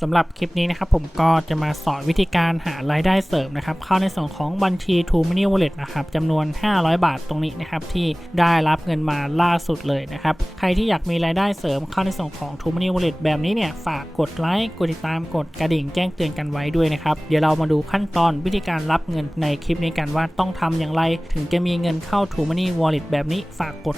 สำหรับคลิปนี้นะครับผมก็จะมาสอนวิธีการหารายได้เสริมนะครับเข้าในส่วนของบัญชี t o Money Wallet นะครับจำนวน 500 บาทตรงนี้นะครับที่ได้รับเงินมาล่าสุดเลยนะครับใครที่อยากมีรายได้เสริมเข้าในส่วนของ t o Money Wallet แบบนี้เนี่ยฝากกดไลค์กดติดตามกดกระดิ่งแจ้งเตือนกันไว้ด้วยนะครับเดี๋ยวเรามาดูขั้นตอนวิธีการรับเงินในคลิปนี้กันว่าต้องทำอย่างไร ถึงจะมีเงินเข้า t o Money Wallet แบบนี้ฝากกด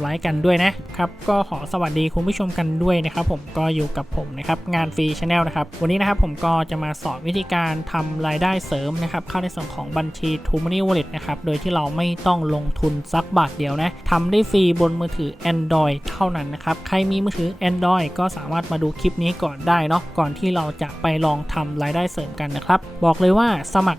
ไลค์กันด้วยนะครับก็ขอสวัสดีคุณผู้ชมกันด้วยนะครับผมก็อยู่กับผมนะครับงานฟรีชาแนลนะครับวันนี้นะครับผมก็จะมาสอนวิธีการทำรายได้เสริมนะครับเข้าในส่วนของบัญชี t o Money Wallet นะครับโดยที่เราไม่ต้องลงทุนสักบาทเดียวนะทำได้ฟรีบนมือถือ Android เท่านั้นนะครับใครมีมือถือ Android ก็สามารถมาดูคลิปนี้ก่อนได้เนาะก่อนที่เราจะไปลองทำรายได้เสริมกันนะครับบอกเลยว่าสมัค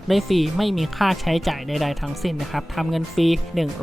รได้ฟรีไม่มีค่าใช้จ่ายใดๆทั้งสิ้นนะครับทำเงินฟรี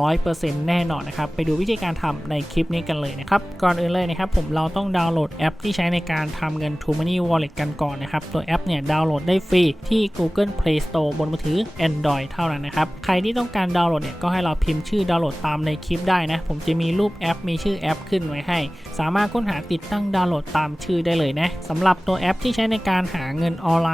100%แน่นอนนะครับไปดูวิธีการทำในคลิปนี้กันเลยนะครับก่อนอื่นเลยนะครับผมเราต้องดาวน์โหลดแอปที่ใช้ในการทำเงิน t o Money Wallet กันก่อนนะครับ ตัวแอปเนี่ยดาวน์โหลดได้ฟรีที่ Google Play Store บนมือถือ Android เท่านั้นนะครับ ใครที่ต้องการดาวน์โหลดเนี่ยก็ให้เราพิมพ์ชื่อดาวน์โหลดตามในคลิปได้นะ ผมจะมีรูปแอปมีชื่อแอปขึ้นไว้ให้ สามารถค้นหาติดตั้งดาวน์โหลดตามชื่อได้เลยนะสำหรับตัวแอปที่ใช้ในการหาเงินออนไล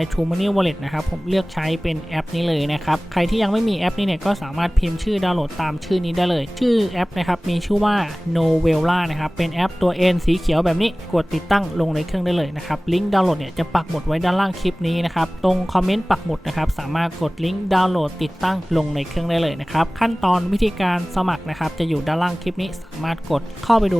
น์ t o Money Wallet นะครับผมเลือกใช้เป็นแอปนี้เลยนะครับ ใครที่ยังไม่มีแอปนี้เนี่ยก็สามารถพิมพ์ชื่อดาวน์โหลดตามชื่อนี้ได้เลย ชื่อแอปนะครับมีชื่อว่า Novella นะครับเป็นแอปตัว N สีเขียวแบบนี้กดติดตั้งลงในเครื่องได้เลยนะครับลิงก์ดาวน์โหลดเนี่ยจะปักักหมุดไว้ด้านล่างคลิปนี้นะครับ ตรงคอมเมนต์ปักหมุดนะครับ สามารถกดลิงก์ดาวน์โหลดติดตั้งลงในเครื่องได้เลยนะครับ ขั้นตอนวิธีการสมัครนะครับ จะอยู่ด้านล่างคลิปนี้ สามารถกดเข้าไปดู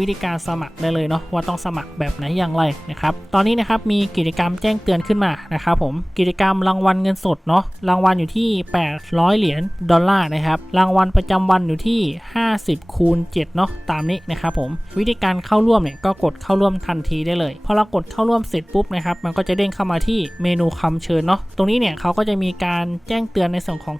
วิธีการสมัครได้เลยเนาะว่าต้องสมัครแบบไหนอย่างไรนะครับ ตอนนี้นะครับมีกิจกรรมแจ้งเตือนขึ้นมานะครับผม กิจกรรมรางวัลเงินสดเนาะ รางวัลอยู่ที่ 800 เหรียญดอลลาร์นะครับ รางวัลประจำวันอยู่ที่ 50 คูณ 7 เนาะ ตามนี้นะครับผม วิธีการเข้าร่วมเนี่ยก็กดเข้าร่วมทันทีได้เลย พอเรากดเข้าร่วมเสร็จปุ๊บนะครับ มันก็จะเด้งเข้ามาที่เมนูคำเชิญเนาะตรงนี้เนี่ยเขาก็จะมีการแจ้งเตือนในส่วนของ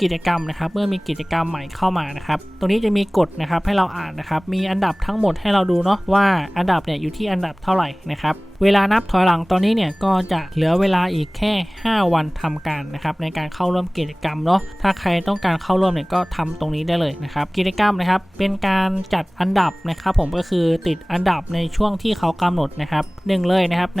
กิจกรรมนะครับเมื่อมีกิจกรรมใหม่เข้ามานะครับตรงนี้จะมีกฎนะครับให้เราอ่านนะครับมีอันดับทั้งหมดให้เราดูเนาะว่าอันดับเนี่ยอยู่ที่อันดับเท่าไหร่นะครับ เวลานับถอยหลังตอนนี้เนี่ยก็จะเหลือเวลาอีกแค่ 5 วันทำการนะครับในการเข้าร่วมกิจกรรมเนาะถ้าใครต้องการเข้าร่วมเนี่ยก็ทำตรงนี้ได้เลยนะครับกิจกรรมนะครับเป็นการจัดอันดับนะครับผมก็คือติดอันดับในช่วงที่เขากำหนดนะครับหนึ่งเลยนะครับใ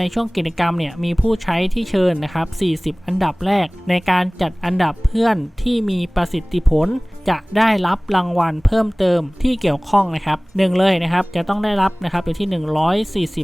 นช่วงกิจกรรมเนี่ยมีผู้ใช้ที่เชิญนะครับ40 อันดับแรก ในการจัดอันดับเพื่อนที่มีประสิทธิผลจะได้รับรางวัลเพิ่มเติมที่เกี่ยวข้องนะครับหนึ่งเลยนะครับจะต้องได้รับนะครับอยู่ที่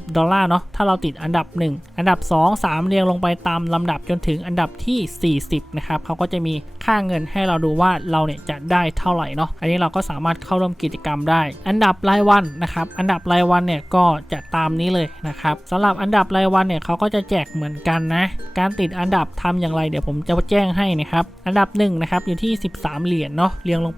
140 ดอลลาร์เนาะถ้าเราติดอันดับ 1 อันดับ 2 3 เรียงลงไปตามลำดับจนถึงอันดับที่ 40 นะครับเขาก็จะมีค่าเงินให้เราดูว่าเราเนี่ยจะได้เท่าไหร่เนาะอันนี้เราก็สามารถเข้าร่วมกิจกรรมได้ อันดับรายวันนะครับอันดับรายวันเนี่ยก็จะตามนี้เลยนะครับสำหรับอันดับรายวันเนี่ยเขาก็จะแจกเหมือนกันนะการติดอันดับทำอย่างไรเดี๋ยวผมจะแจ้งให้นะครับอันดับ1นะครับอยู่ที่ 13 เหรียญเนาะเรียงลง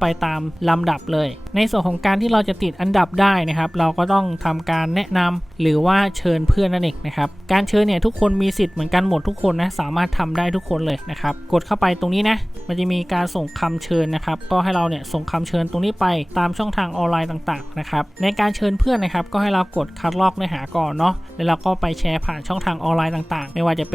ไปตามลำดับเลย ในส่วนของการที่เราจะติดอันดับได้นะครับ เราก็ต้องทำการแนะนำหรือว่าเชิญเพื่อนนั่นเองนะครับ การเชิญเนี่ยทุกคนมีสิทธิ์เหมือนกันหมดทุกคนนะสามารถทำได้ทุกคนเลยนะครับ กดเข้าไปตรงนี้นะมันจะมีการส่งคำเชิญนะครับ ก็ให้เราเนี่ยส่งคำเชิญตรงนี้ไปตามช่องทางออนไลน์ต่างๆนะครับในการเชิญเพื่อนนะครับก็ให้เรากดคัดลอกเนื้อหาก่อนเนาะแล้วเราก็ไปแชร์ผ่านช่องทางออนไลน์ต่างๆ ไม่ว่าจะเ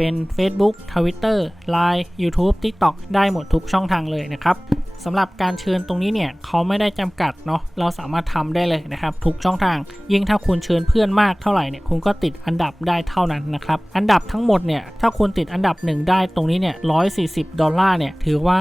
ป็น Facebook Twitter Line YouTube TikTok ได้หมดทุกช่องทางเลยนะครับ สำหรับการเชิญตรงนี้เนี่ยเขาไม่ได้จำกัดเนาะเราสามารถทำได้เลยนะครับทุกช่องทาง ยิ่งถ้าคุณเชิญเพื่อนมากเท่าไหร่เนี่ยคุณก็ติดอันดับได้เท่านั้นนะครับอันดับทั้งหมดเนี่ยถ้าคุณติดอันดับหนึ่งได้ตรงนี้เนี่ย140ดอลลาร์เนี่ยถือว่า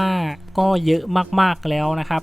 ก็เยอะมากๆแล้วนะครับ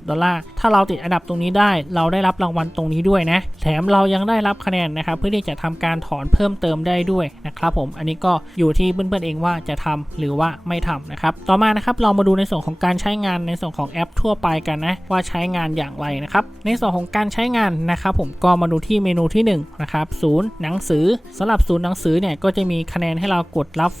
140 ดอลลาร์ ถ้าเราติดอันดับตรงนี้ได้ เราได้รับรางวัลตรงนี้ด้วยนะ แถมเรายังได้รับคะแนนนะครับ เพื่อที่จะทำการถอนเพิ่มเติมได้ด้วยนะครับผม อันนี้ก็อยู่ที่เพื่อนๆเองว่าจะทำหรือว่าไม่ทำนะครับ ต่อมานะครับ เรามาดูในส่วนของการใช้งานในส่วนของแอปทั่วไปกันนะว่าใช้งานอย่างไรนะครับในส่วนของการใช้งานนะครับผมก็มาดูที่เมนูที่1นะครับศูนย์หนังสือสำหรับศูนย์หนังสือเนี่ยก็จะมีคะแนนให้เรากดรับฟ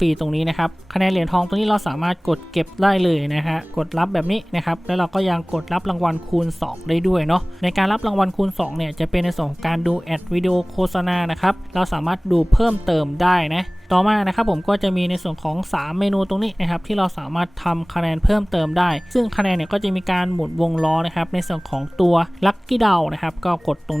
รีตรงนี้นะครับคะแนนเหรียญทองตรงนี้เราสามารถกดเก็บได้เลยนะฮะกดรับแบบนี้นะครับแล้วเราก็ยังกดรับรางวัลคูณ 2 ได้ด้วยเนาะในการรับรางวัลคูณ2เนี่ยจะเป็นในส่วนของการดูแอดวิดีโอโฆษณานะครับเราสามารถดูเพิ่มเติมได้นะ ต่อมานะครับผมก็จะมีในส่วนของ 3 เมนูตรงนี้นะครับที่เราสามารถทำคะแนนเพิ่มเติมได้ ซึ่งคะแนนเนี่ยก็จะมีการหมุนวงล้อนะครับในส่วนของตัวลัคกี้ดานะครับก็กดตรง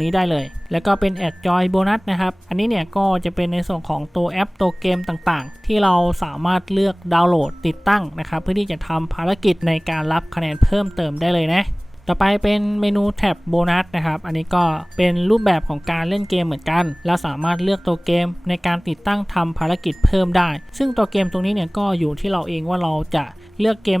นี้ได้เลย แล้วก็เป็นแอดจอยโบนัสนะครับอันนี้เนี่ยก็จะเป็นในส่วนของตัวแอปตัวเกมต่างๆ ที่เราสามารถเลือกดาวน์โหลดติดตั้งนะครับเพื่อที่จะทำภารกิจในการรับคะแนนเพิ่มเติมได้เลยนะ ต่อไปเป็นเมนูแท็บโบนัสนะครับ อันนี้ก็เป็นรูปแบบของการเล่นเกมเหมือนกันแล้วสามารถเลือกตัวเกมในการติดตั้งทำภารกิจเพิ่มได้ ซึ่งตัวเกมตรงนี้เนี่ยก็อยู่ที่เราเองว่าเราจะเลือกเกม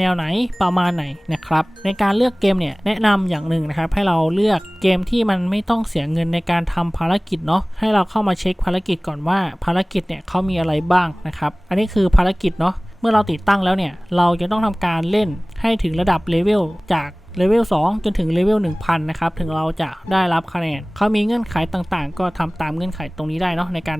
แนวไหนประมาณไหนนะครับ ในการเลือกเกมเนี่ยแนะนำอย่างหนึ่งนะครับ ให้เราเลือกเกมที่มันไม่ต้องเสียเงินในการทำภารกิจเนาะ ให้เราเข้ามาเช็คภารกิจก่อนว่าภารกิจเนี่ยเขามีอะไรบ้างนะครับ อันนี้คือภารกิจเนาะ เมื่อเราติดตั้งแล้วเนี่ย เราจะต้องทำการเล่นให้ถึงระดับเลเวลจาก เลเวล2 จนถึงเลเวล1000 นะครับ ถึงเราจะได้รับคะแนนเขามีเงื่อนไขต่างๆ ก็ทำตามเงื่อนไขตรงนี้ได้เนาะในการ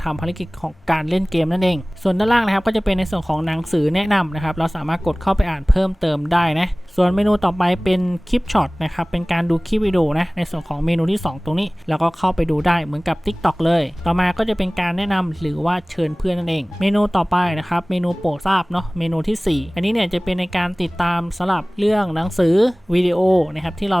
ทำภารกิจของการเล่นเกมนั่นเอง ส่วนด้านล่างนะครับก็จะเป็นในส่วนของหนังสือแนะนำนะครับเราสามารถกดเข้าไปอ่านเพิ่มเติมได้นะ ส่วนเมนูต่อไปเป็นคลิปช็อตนะครับเป็นการดูคลิปวิดีโอนะในส่วนของเมนูที่ 2 ตรงนี้ แล้วก็เข้าไปดูได้เหมือนกับ TikTok เลย ต่อมาก็จะเป็นการแนะนำหรือว่าเชิญเพื่อนนั่นเอง เมนูต่อไปนะครับเมนูโปรดทราบเนาะเมนูทีสี่ 4 อันนี้เนี่ยจะเป็นในการติดตามสลับเรื่องหนังสือวิดีโอนะครับที่เรา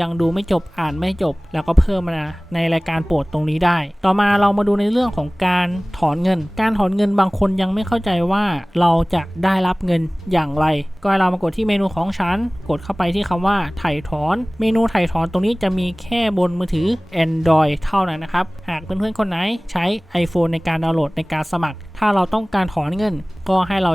ยังดูไม่จบอ่านไม่จบ แล้วก็เพิ่มมาในรายการโปรดตรงนี้ได้ ต่อมาเรามาดูในเรื่องของการถอนเงิน การถอนเงินบางคนยังไม่เข้าใจว่าเราจะได้รับเงินอย่างไร ก็ให้เรามากดที่เมนูของฉันกดเข้าไปที่คำว่าถ่ายถอน เมนูถ่ายถอนตรงนี้จะมีแค่บนมือถือ Android เท่านั้นนะครับ หากเพื่อนๆคนไหนใช้ iPhone ในการดาวน์โหลดในการสมัคร ถ้าเราต้องการถอนเงิน ก็ให้เรา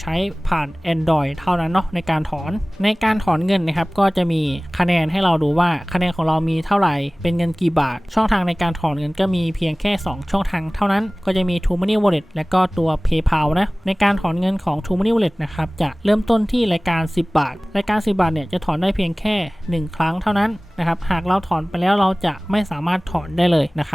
ใช้ผ่าน Android เท่านั้นเนาะในการถอน ในการถอนเงินนะครับ ก็จะมีคะแนนให้เราดูว่าคะแนนของเรามีเท่าไหร่ เป็นเงินกี่บาท ช่องทางในการถอนเงินก็มีเพียงแค่ 2 ช่องทางเท่านั้น ก็จะมี t o Money Wallet และก็ตัว PayPal นะ ในการถอนเงินของ t o Money Wallet นะครับ จะเริ่มต้นที่รายการ 10 บาท รายการ 10 บาทเนี่ยจะถอนได้เพียงแค่ 1 ครั้งเท่านั้น นะครับหากเราถอนไปแล้วเราจะไม่สามารถถอนได้เลยนะค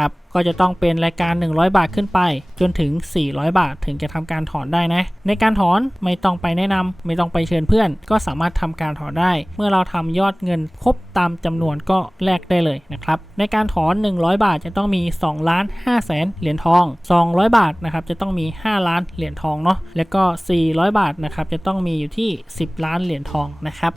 รับก็จะต้องเป็นรายการ 100 บาทขึ้นไป จนถึง 400 บาทถึงจะทำการถอนได้นะ ในการถอนไม่ต้องไปแนะนำไม่ต้องไปเชิญเพื่อน ก็สามารถทำการถอนได้ เมื่อเราทำยอดเงินครบตามจำนวนก็แลกได้เลยนะครับ ในการถอน 100 บาทจะต้องมี2ล้าน5แสนเหรียญทอง 200 บาทนะครับจะต้องมี 5 ล้านเหรียญทองเนาะ แล้วก็ 400 บาทนะครับจะต้องมีอยู่ที่ 10 ล้านเหรียญทองนะครับ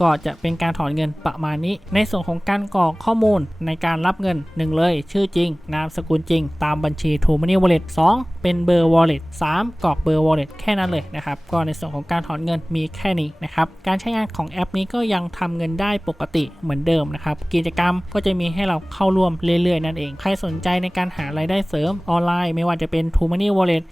ก็จะเป็นการถอนเงินประมาณนี้ ในส่วนของการกรอกข้อมูลในการรับเงิน 1 เลย ชื่อจริง นามสกุลจริง ตามบัญชี t o Money Wallet 2 เป็นเบอร์ Wallet 3กรอกเบอร์ Wallet แค่นั้นเลยนะครับ ก็ในส่วนของการถอนเงินมีแค่นี้นะครับ การใช้งานของแอปนี้ก็ยังทำเงินได้ปกติเหมือนเดิมนะครับ กิจกรรมก็จะมีให้เราเข้าร่วมเรื่อยๆ นั่นเอง ใครสนใจในการหารายได้เสริมออนไลน์ ไม่ว่าจะเป็น t o Money Wallet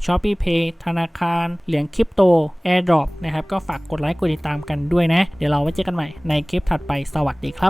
Shopee Pay ธนาคาร เหรียญคริปโต AirDrop นะครับ ก็ฝากกดไลค์ กดติดตามกันด้วยนะ เดี๋ยวเราไว้เจอกันใหม่ในคลิปถัดไป สวัสดีครับ